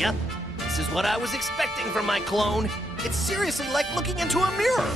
Yep, this is what I was expecting from my clone. It's seriously like looking into a mirror.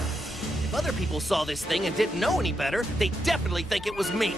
If other people saw this thing and didn't know any better, they'd definitely think it was me.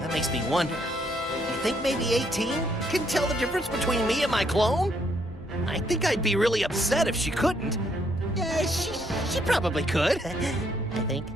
That makes me wonder. Do You think maybe 18 can tell the difference between me and my clone? I think I'd be really upset if she couldn't. Yeah, she, she probably could. I think.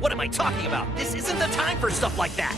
What am I talking about? This isn't the time for stuff like that.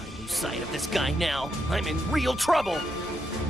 I lose sight of this guy now, I'm in real trouble.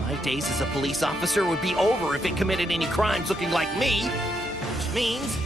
My days as a police officer would be over if it committed any crimes looking like me. Which means,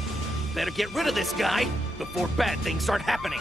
better get rid of this guy before bad things start happening.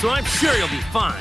So I'm sure you'll be fine.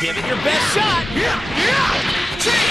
Give it your best shot! Yeah.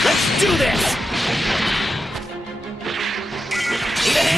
Let's do this!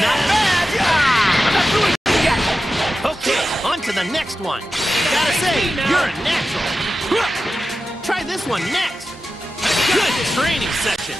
Not bad! I'm not doing it yet! Okay, on to the next one. Gotta say, you're a natural. Try this one next. A good training session.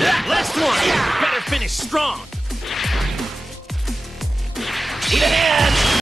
Last one. Better finish strong. Need a hand!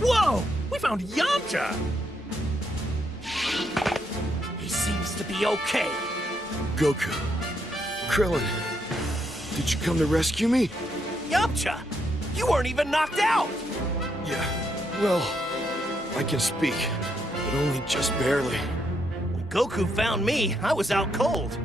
Whoa! We found Yamcha! He seems to be okay. Goku. Krillin. Did you come to rescue me? Yamcha, you weren't even knocked out. Yeah. Well, I can speak, but only just barely. When Goku found me, I was out cold.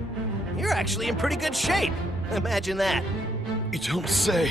You're actually in pretty good shape. Imagine that. You don't say.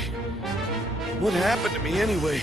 What happened to me anyway?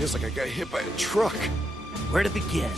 Feels like I got hit by a truck. Where to begin?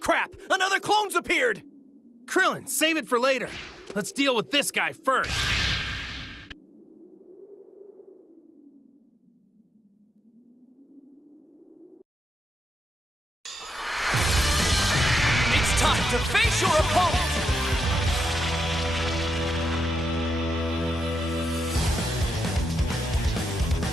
Crap! Another clone's appeared! Krillin, save it for later. Let's deal with this guy first.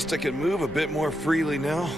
Least I can move a bit more freely now.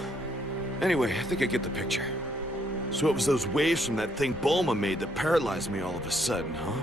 Anyway, I think I get the picture. So it was those waves from that thing Bulma made that paralyzed me all of a sudden, huh?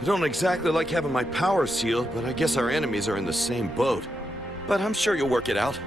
I don't exactly like having my power sealed, but I guess our enemies are in the same boat. But I'm sure you'll work it out.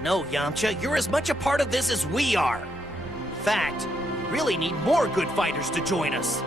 No, Yamcha, you're as much a part of this as we are. In fact, we really need more good fighters to join us.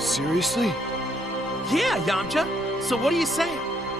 Seriously? Yeah, Yamcha. So what do you say?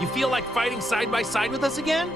You feel like fighting side by side with us again?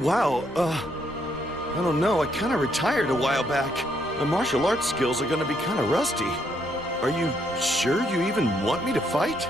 Wow, uh, I don't know. I kind of retired a while back. My martial arts skills are gonna be kind of rusty. Are you sure you even want me to fight?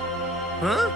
Huh?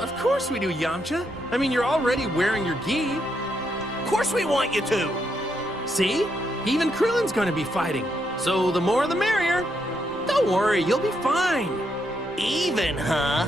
Of course we do, Yamcha. I mean, you're already wearing your gi. Of course we want you to! See? Even Krillin's gonna be fighting. So the more the merrier. Don't worry, you'll be fine. Even, huh?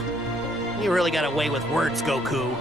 You really got away with words, Goku.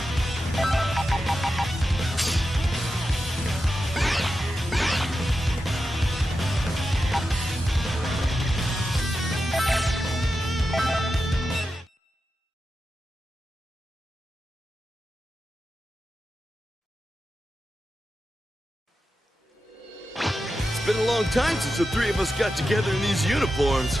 Long time since the three of us got together in these uniforms.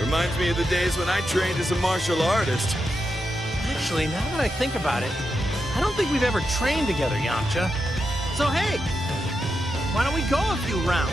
Reminds me of the days when I trained as a martial artist. Actually, now that I think about it, I don't think we've ever trained together, Yamcha. So hey, why don't we go a few rounds?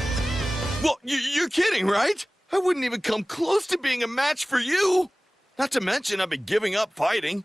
Well, you, you're kidding, right? I wouldn't even come close to being a match for you. Not to mention, I'd be giving up fighting.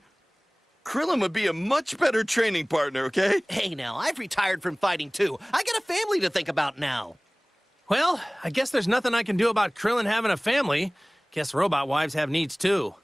Krillin would be a much better training partner, okay? Hey now, I've retired from fighting too. I got a family to think about now. Well, I guess there's nothing I can do about Krillin having a family. Guess robot wives have needs too.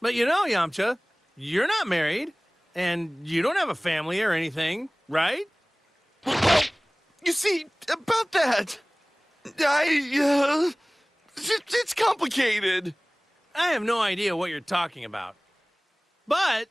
But you know, Yamcha, you're not married, and you don't have a family or anything, right? Well, you see, about that, I, uh, it- it's complicated. I have no idea what you're talking about. But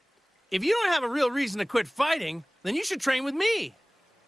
if you don't have a real reason to quit fighting, then you should train with me.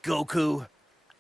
Goku,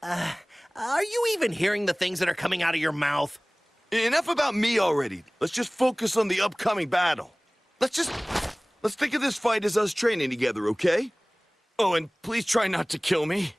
uh, are you even hearing the things that are coming out of your mouth? Enough about me already. Let's just focus on the upcoming battle. Let's just... Let's think of this fight as us training together, okay? Oh, and please try not to kill me.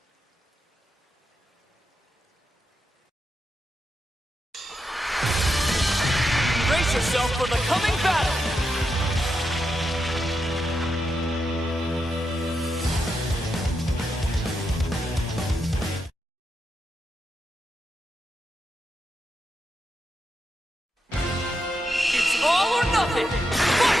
Nothing! Fight!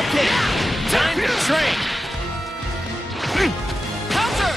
Okay, time to train. Counter!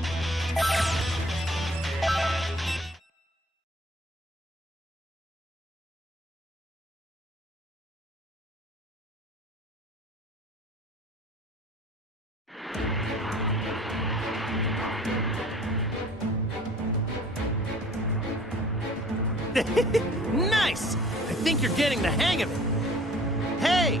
Nice! I think you're getting the hang of it. Hey!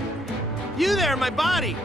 You there, my body!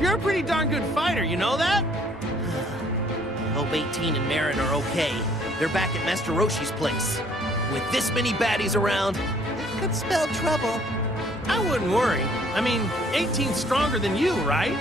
You're a pretty darn good fighter, you know that? Hope 18 and Marron are okay. They're back at Master Roshi's place. With this many baddies around, it could spell trouble. I wouldn't worry. I mean, 18's stronger than you, right?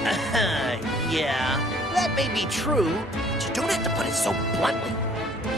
yeah, that may be true, but you don't have to put it so bluntly.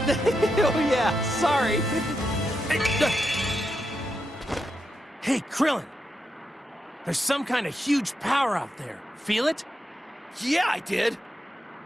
oh, yeah, sorry. hey, Krillin! There's some kind of huge power out there. Feel it? Yeah, I did.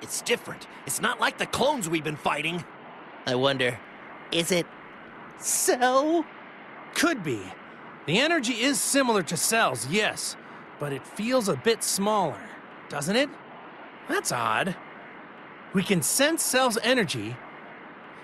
It's different. It's not like the clones we've been fighting. I wonder, is it Cell? Could be. The energy is similar to Cell's, yes, but it feels a bit smaller, doesn't it? That's odd. We can sense Cell's energy,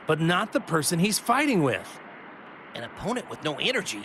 but not the person he's fighting with. An opponent with no energy?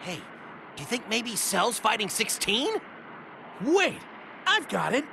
Hey, do you think maybe Cell's fighting 16? Wait, I've got it.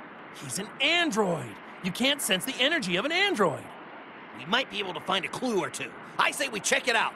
He's an android. You can't sense the energy of an android. We might be able to find a clue or two. I say we check it out.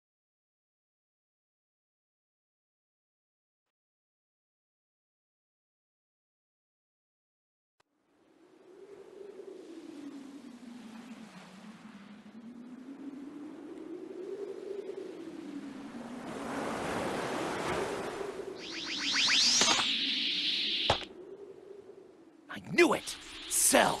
I knew it! Cell!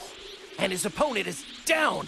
And his opponent is down!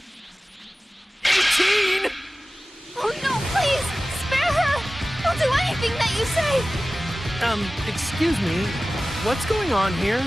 18! Oh no, please! Spare her! I'll do anything that you say! Um, excuse me, what's going on here?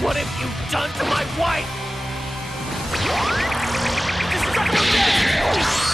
What have you done to my wife? Well,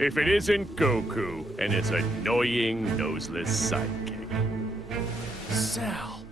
if it isn't Goku and his annoying noseless sidekick. Cell.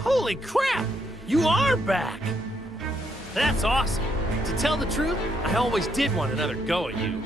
Holy crap! You are back! That's awesome. To tell the truth, I always did want another go at you.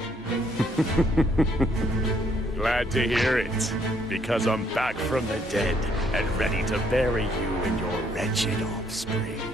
Glad to hear it, because I'm back from the dead and ready to bury you and your wretched offspring.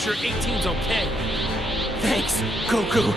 Sure 18's okay. Thanks, Goku.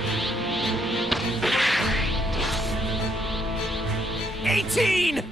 18!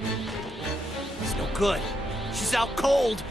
It's no good. She's out cold.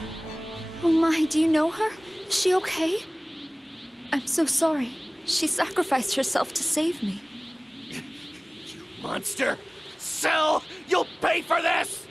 Oh my, do you know her? Is she okay? I'm so sorry. She sacrificed herself to save me. You monster! Cell! You'll pay for this!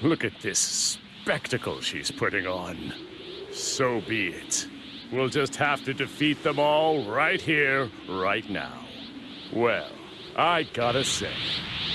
Look at this spectacle she's putting on. So be it. We'll just have to defeat them all right here, right now. Well, I gotta say,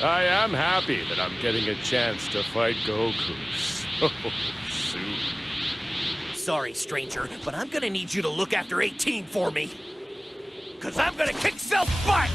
I am happy that I'm getting a chance to fight Goku so soon. Sorry, stranger, but I'm gonna need you to look after 18 for me. Cause I'm gonna kick Cell's butt!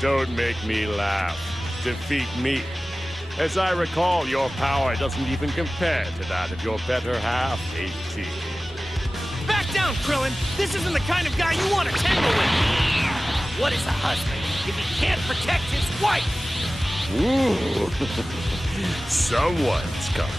Don't make me laugh. Defeat me. As I recall, your power doesn't even compare to that of your better half, 18. Back down, Krillin! This isn't the kind of guy you want to tangle with! What is a husband if he can't protect his wife? Ooh. Someone's coming.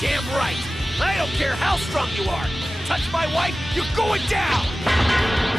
Damn right! I don't care how strong you are! Touch my wife, you're going down!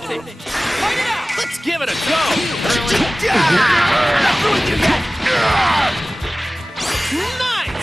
Nothing! Fight it out! Let's give it a go! Nice!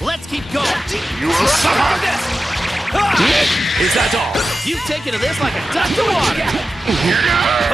Let's keep going! Is that all? You've taken to this like a duck to water!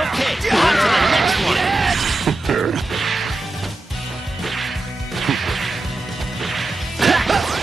Okay, on to the next one!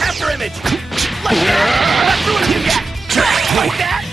After image! Like that! Not you yet! Like that!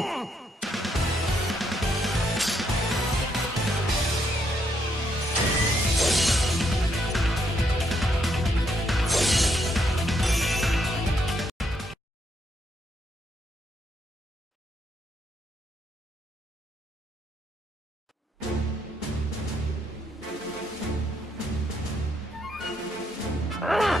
Ah!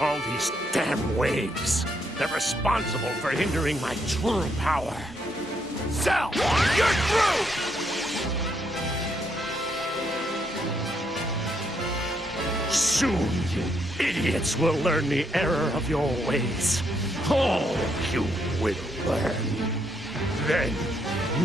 All these damn waves. They're responsible for hindering my true power. Cell! You're through! Soon, you idiots will learn the error of your ways. All you will learn. Then,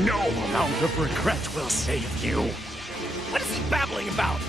no amount of regret will save you. What is he babbling about?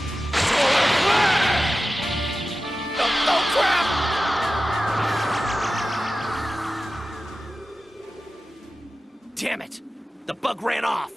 The bug ran off!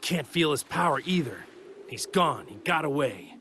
Can't feel his power either. He's gone. He got away.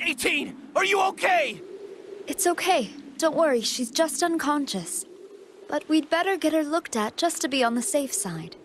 Eighteen, are you okay? It's okay. Don't worry, she's just unconscious. But we'd better get her looked at just to be on the safe side.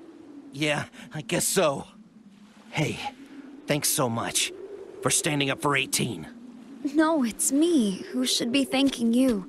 Yeah, I guess so. Hey, thanks so much for standing up for 18. No, it's me who should be thanking you.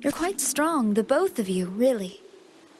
You're quite strong, the both of you, really.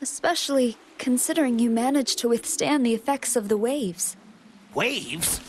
Especially considering you managed to withstand the effects of the waves. Waves?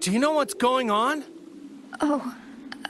Do you know what's going on? Oh,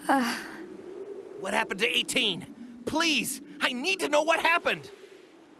uh. What happened to 18? Please, I need to know what happened.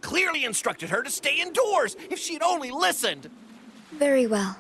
Clearly instructed her to stay indoors if she'd only listened. very well.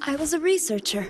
I was a researcher,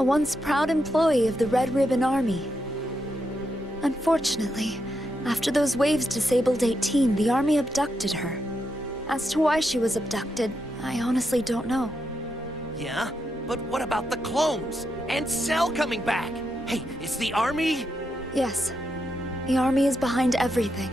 a once proud employee of the Red Ribbon Army. Unfortunately, after those waves disabled 18, the Army abducted her. As to why she was abducted, I honestly don't know. Yeah, but what about the clones? And Cell coming back? Hey, is the army? Yes, the Army is behind everything.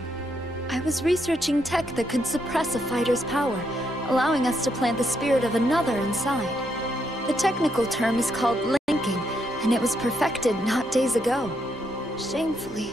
I was researching tech that could suppress a fighter's power, allowing us to plant the spirit of another inside. The technical term is called linking, and it was perfected not days ago. Shamefully,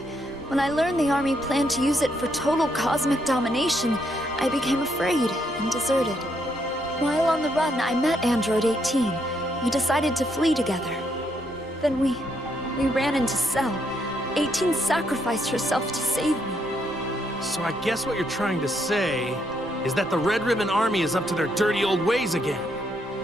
when I learned the Army planned to use it for total cosmic domination, I became afraid and deserted. While on the run, I met Android 18. We decided to flee together. Then we... we ran into Cell. 18 sacrificed herself to save me. So I guess what you're trying to say is that the Red Ribbon Army is up to their dirty old ways again.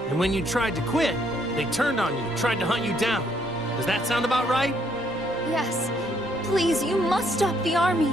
And when you tried to quit, They turned on you, tried to hunt you down. Does that sound about right? Yes. Please, you must stop the army.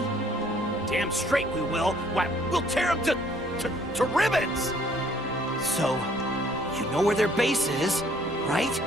Damn straight we will. Why, we'll tear them to, to, to ribbons. So, you know where their base is, right?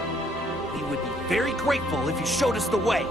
We would be very grateful if you showed us the way.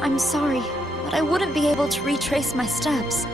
I'm sorry, but I wouldn't be able to retrace my steps.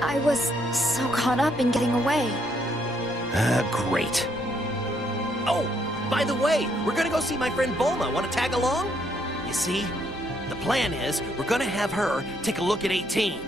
I was so caught up in getting away. Uh, great. Oh, by the way, we're gonna go see my friend Bulma. Want to tag along? You see, the plan is we're gonna have her take a look at 18.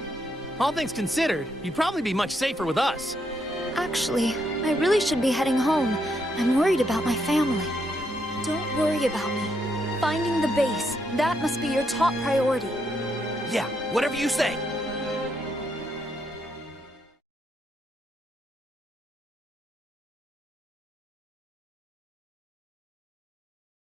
All things considered, you'd probably be much safer with us. Actually, I really should be heading home. I'm worried about my family. Don't worry about me. Finding the base, that must be your top priority. Yeah, whatever you say.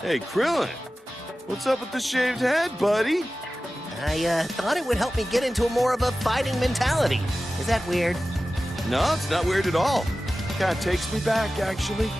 Hey, Krillin. What's up with the shaved head, buddy? I uh, thought it would help me get into more of a fighting mentality. Is that weird? No, it's not weird at all. Kinda takes me back, actually.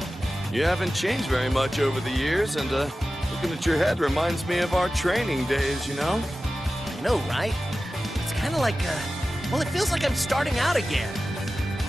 You haven't changed very much over the years, and uh, looking at your head reminds me of our training days, you know? I know, right? It's kind of like, uh, well, it feels like I'm starting out again.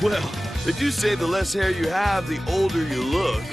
Well, they do say the less hair you have, the older you look.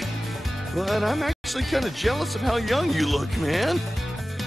But I'm actually kind of jealous of how young you look, man.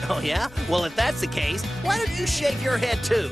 Oh, yeah? Well, if that's the case, why don't you shave your head too?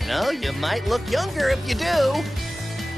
You know, you might look younger if you do.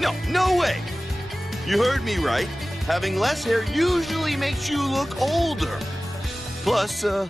No, no way! You heard me right. Having less hair usually makes you look older. Plus, uh,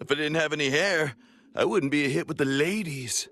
if I didn't have any hair, I wouldn't be a hit with the ladies.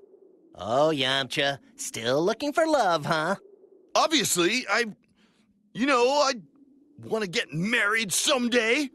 Oh, Yamcha, still looking for love, huh? Obviously, I. You know, I want to get married someday.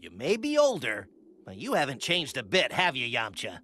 You may be older, but you haven't changed a bit, have you, Yamcha?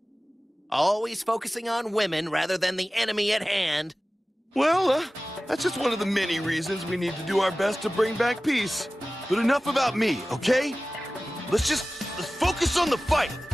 Always focusing on women rather than the enemy at hand. Well, uh, that's just one of the many reasons we need to do our best to bring back peace. But enough about me, okay? Let's just let's focus on the fight.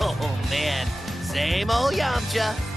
Oh, man. Same old Yamcha.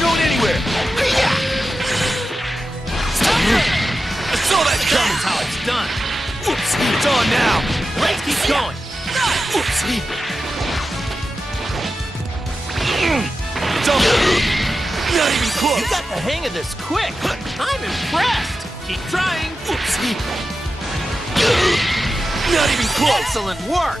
Excellent work!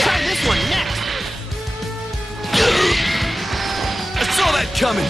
Try this one next! I saw that coming.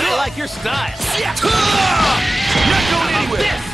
I like your style! Not going anywhere. this?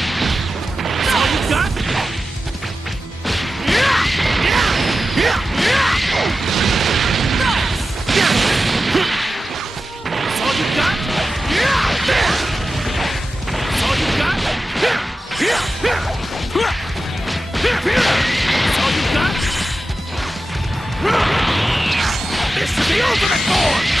The ultimate form!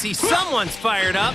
See someone's fired up.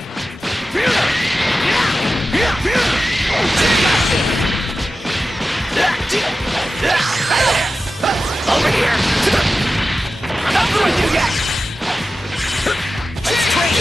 Over here! Not through you yet! Let's train!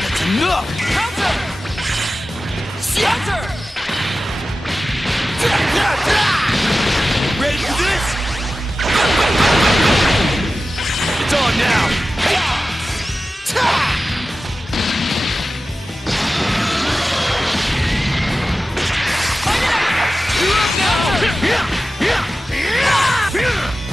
That's enough! Counter! Counter! Ready for this? It's on now!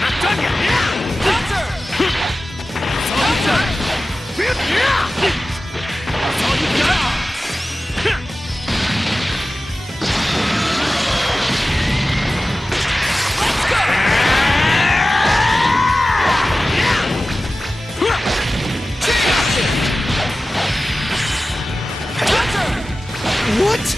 Not done yet. Counter! Counter! All you got? What?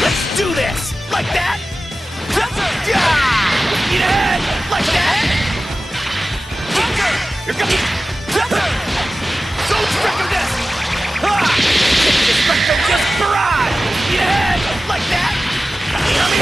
Let's do this! Like that? Yeah! Like that? Here comes! like just barrage! your head like that. Yummy!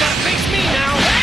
Gotta face me now.